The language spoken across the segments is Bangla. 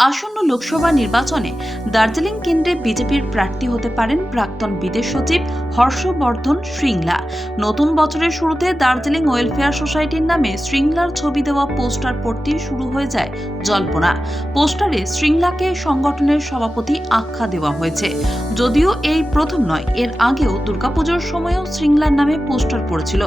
আসন্ন লোকসভা নির্বাচনে দার্জিলিং কেন্দ্রে বিজেপির প্রার্থী হতে পারেন প্রাক্তন বিদেশ সচিব হর্ষবর্ধন শৃঙ্গলা নতুন বছরের শুরুতে দার্জিলিং ওয়েলফেয়ার সোসাইটির নামে শৃঙ্গলার ছবি দেওয়া পোস্টার পড়তেই শুরু হয়ে যায় জল্পনা। পোস্টারে শৃঙ্গলাকে সংগঠনের সভাপতি আখ্যা দেওয়া হয়েছে। যদিও এই প্রথম নয়, এর আগেও দুর্গাপুজোর সময়ও শৃঙ্গলার নামে পোস্টার পড়েছিল।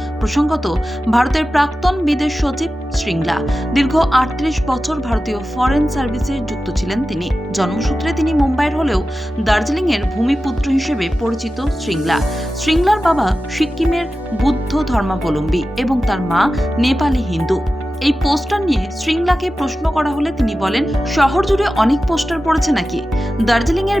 প্রসঙ্গত, ভারতের প্রাক্তন বিদেশ সচিব শৃঙ্গলা দীর্ঘ আটত্রিশ বছর ভারতীয় ফরেন সার্ভিসে যুক্ত ছিলেন তিনি। জন্মসূত্রে তিনি মুম্বাইয়ের হলেও দার্জিলিংয়ের ভূমিপুত্র হিসেবে পরিচিত শৃঙ্গলা। শৃঙ্গলার বাবা সিকিমের বুদ্ধ ধর্মাবলম্বী এবং তার মা নেপালি হিন্দু। এই পোস্টার নিয়ে শৃঙ্গলাকে প্রশ্ন করা হলে তিনি বলেন, শহর জুড়ে অনেক পোস্টার পড়েছে নাকি? দার্জিলিংয়ের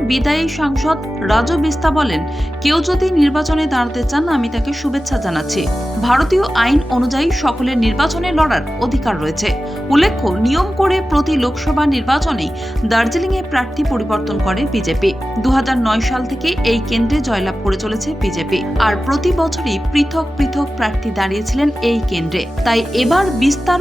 বিদায়ী সাংসদ রাজু বিস্তা বলেন, কেউ যদি নির্বাচনে দাঁড়াতে চান, আমি তাকে শুভেচ্ছা জানাচ্ছি। ভারতীয় আইন অনুযায়ী সকলের নির্বাচনে লড়ার অধিকার রয়েছে। উল্লেখ্য, নিয়ম করে প্রতি লোকসভা নির্বাচনেই দার্জিলিংয়ে প্রার্থী পরিবর্তন করে বিজেপি। দু হাজার নয় সাল থেকে এই কেন্দ্রে জয়লাভ করে চলেছে বিজেপি। আর প্রতি বছরই পৃথক পৃথক প্রার্থী দাঁড়িয়েছিলেন এই কেন্দ্রে। তাই এবার বিস্তার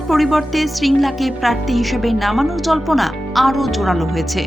পরিবর্তে শৃঙ্গলাকে প্রার্থী হিসেবে নামানোর জল্পনা আরও জোরালো হয়েছে।